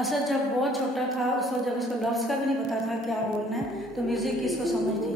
असल जब बहुत छोटा था उस वक्त जब इसको लफ्ज़ का भी नहीं पता था क्या बोलना है तो म्यूज़िक की इसको समझ थी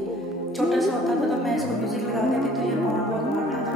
छोटा सा होता था तो मैं इसको म्यूज़िक लगा देती तो ये बहुत बहुत मारता था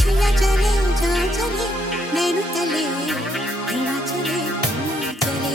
छुया चले जा चले नैनु तले धीमा चले धीमा चले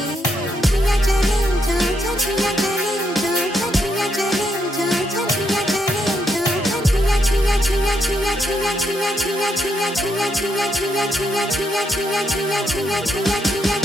छुया चले जा जा छुया चले जा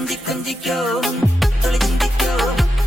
വിതന്തി കുഞ്ചിക്കോ തൊളി ചിന്തിക്കോ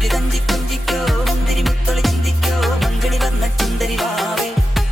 വിതന്തി കുഞ്ചിക്കോ മുന്തിരി മുത്തൊളി ചിന്തിക്കോ മങ്കളി വന്ന ചുന്തരി വാവേ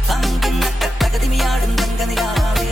പങ്കിന്ന കട്ടകതിമിയാടും തങ്കനിലാവേ.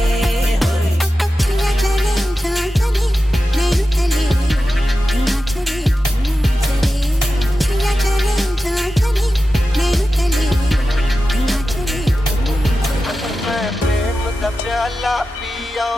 प्याला पियो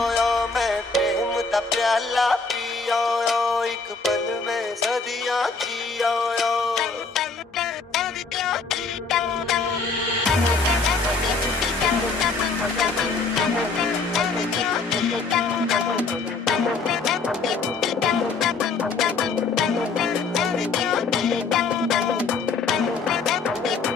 मैं प्रेम दा प्याला पियो। एक पल में